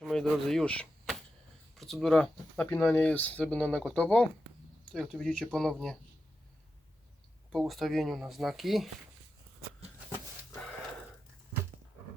Moi drodzy, już procedura napinania jest zrobiona na gotowo. Tak jak tu widzicie ponownie po ustawieniu na znaki.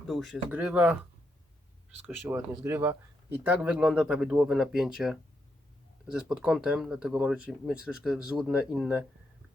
Dół się zgrywa, wszystko się ładnie zgrywa i tak wygląda prawidłowe napięcie ze spodkątem, dlatego możecie mieć troszeczkę złudne inne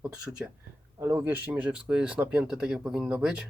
odczucie. Ale uwierzcie mi, że wszystko jest napięte tak jak powinno być.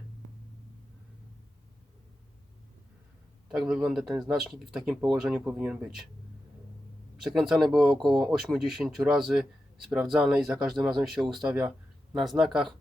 Tak wygląda ten znacznik i w takim położeniu powinien być. Przekręcane było około 8-10 razy, sprawdzane i za każdym razem się ustawia na znakach,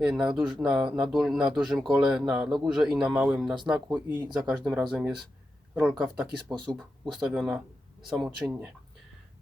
y, na, duż, na, na, du, na dużym kole na, na górze i na małym na znaku i za każdym razem jest rolka w taki sposób ustawiona samoczynnie.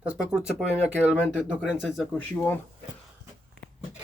Teraz pokrótce powiem jakie elementy dokręcać z jaką siłą.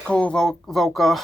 Koło wał, wałka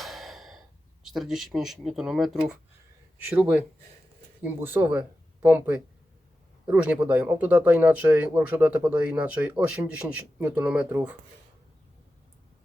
45 Nm, śruby imbusowe, pompy różnie podają. Autodata inaczej, Workshop Data podaje inaczej. 8-10 Nm.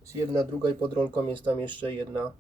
Jest jedna, druga i pod rolką jest tam jeszcze jedna,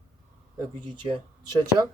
jak widzicie, trzecia.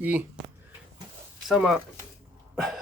I sama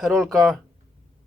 rolka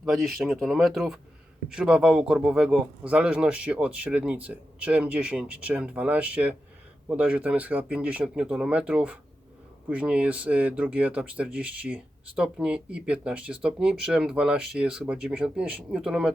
20 Nm. Śruba wału korbowego w zależności od średnicy, czy M10, czy M12. Bodajże tam jest chyba 50 Nm. Później jest y, drugi etap 40 stopni i 15 stopni. Przy M12 jest chyba 95 Nm.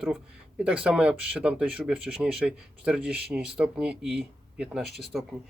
I tak samo jak przy tamtej śrubie wcześniejszej 40 stopni i 15 stopni.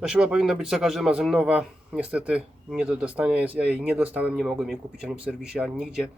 Ta śruba powinna być za każdym razem nowa. Niestety nie do dostania jest. Ja jej nie dostałem, nie mogłem jej kupić ani w serwisie, ani nigdzie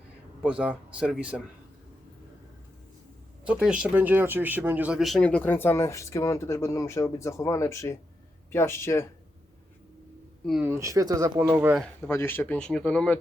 poza serwisem. Co tu jeszcze będzie? Oczywiście będzie zawieszenie dokręcane. Wszystkie momenty też będą musiały być zachowane przy piaście. Mm, Świece zapłonowe 25 Nm.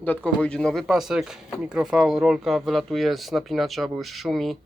Dodatkowo idzie nowy pasek, mikroV, rolka wylatuje z napinacza, bo już szumi.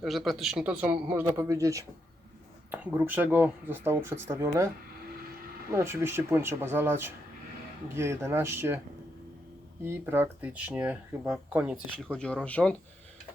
Także praktycznie to, co można powiedzieć grubszego zostało przedstawione. No oczywiście płyn trzeba zalać G11 i praktycznie chyba koniec, jeśli chodzi o rozrząd.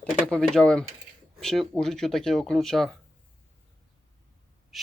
Tak jak powiedziałem, przy użyciu takiego klucza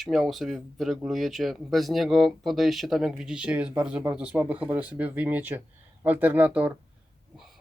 śmiało sobie wyregulujecie. Bez niego podejście tam jak widzicie jest bardzo, bardzo słabe, chyba że sobie wyjmiecie alternator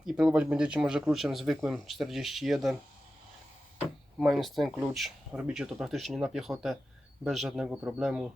i próbować będziecie może kluczem zwykłym 41. Mając ten klucz robicie to praktycznie na piechotę bez żadnego problemu.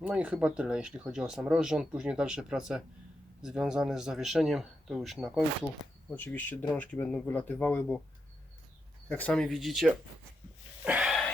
No i chyba tyle jeśli chodzi o sam rozrząd. Później dalsze prace związane z zawieszeniem to już na końcu. Oczywiście drążki będą wylatywały, bo jak sami widzicie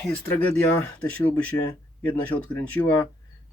jest tragedia, te śruby się, jedna się odkręciła,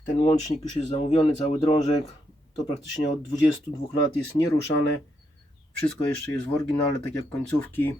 ten łącznik już jest zamówiony, cały drążek, to praktycznie od 22 lat jest nieruszane, wszystko jeszcze jest w oryginale, tak jak końcówki,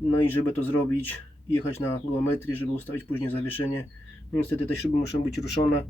no i żeby to zrobić, jechać na geometrii, żeby ustawić później zawieszenie, no niestety te śruby muszą być ruszone,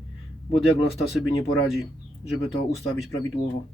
bo diagnosta sobie nie poradzi, żeby to ustawić prawidłowo.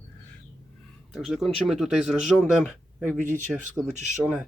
Także kończymy tutaj z rozrządem, jak widzicie wszystko wyczyszczone,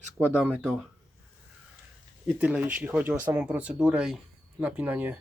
składamy to i tyle jeśli chodzi o samą procedurę i napinanie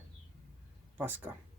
paska.